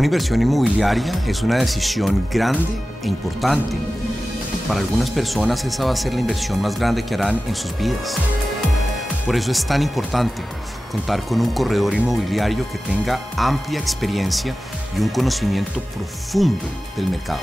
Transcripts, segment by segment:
inversión inmobiliaria es una decisión grande e importante. Para algunas personas esa va a ser la inversión más grande que harán en sus vidas. Por eso es tan importante contar con un corredor inmobiliario que tenga amplia experiencia y un conocimiento profundo del mercado.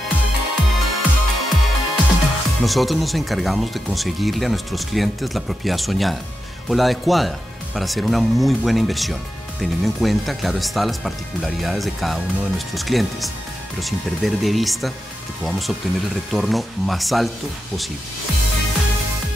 Nosotros nos encargamos de conseguirle a nuestros clientes la propiedad soñada o la adecuada para hacer una muy buena inversión, teniendo en cuenta, claro está, las particularidades de cada uno de nuestros clientes, pero sin perder de vista que podamos obtener el retorno más alto posible.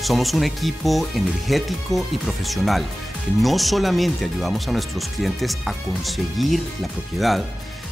Somos un equipo energético y profesional que no solamente ayudamos a nuestros clientes a conseguir la propiedad,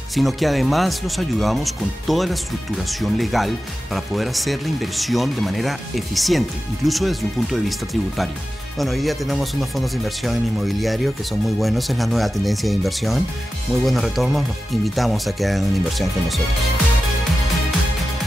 sino que además los ayudamos con toda la estructuración legal para poder hacer la inversión de manera eficiente, incluso desde un punto de vista tributario. Bueno, hoy día tenemos unos fondos de inversión en inmobiliario que son muy buenos, es la nueva tendencia de inversión, muy buenos retornos, los invitamos a que hagan una inversión con nosotros.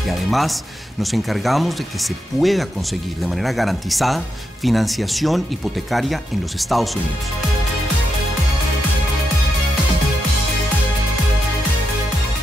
Y además nos encargamos de que se pueda conseguir de manera garantizada financiación hipotecaria en los Estados Unidos.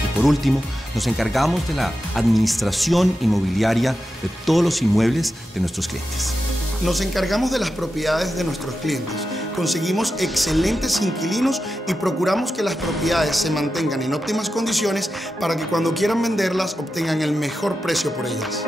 Y por último, nos encargamos de la administración inmobiliaria de todos los inmuebles de nuestros clientes. Nos encargamos de las propiedades de nuestros clientes, conseguimos excelentes inquilinos y procuramos que las propiedades se mantengan en óptimas condiciones para que cuando quieran venderlas obtengan el mejor precio por ellas.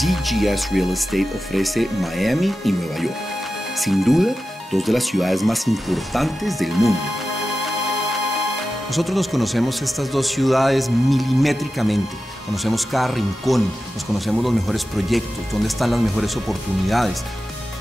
DGS Real Estate ofrece Miami y Nueva York. Sin duda, dos de las ciudades más importantes del mundo. Nosotros nos conocemos estas dos ciudades milimétricamente, conocemos cada rincón, nos conocemos los mejores proyectos, dónde están las mejores oportunidades,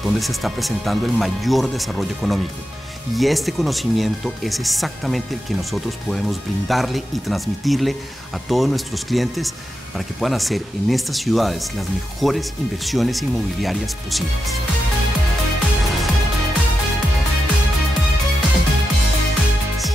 dónde se está presentando el mayor desarrollo económico. Y este conocimiento es exactamente el que nosotros podemos brindarle y transmitirle a todos nuestros clientes para que puedan hacer en estas ciudades las mejores inversiones inmobiliarias posibles.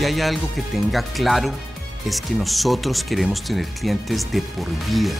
Hay algo que tenga claro es que nosotros queremos tener clientes de por vida.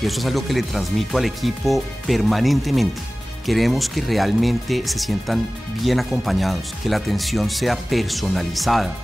Y eso es algo que le transmito al equipo permanentemente. Queremos que realmente se sientan bien acompañados, que la atención sea personalizada.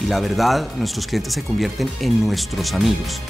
Y la verdad, nuestros clientes se convierten en nuestros amigos,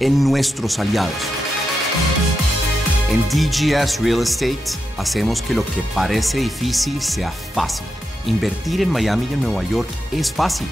en nuestros aliados. En DGS Real Estate hacemos que lo que parece difícil sea fácil. Invertir en Miami y en Nueva York es fácil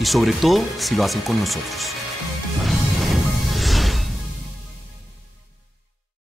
y sobre todo si lo hacen con nosotros.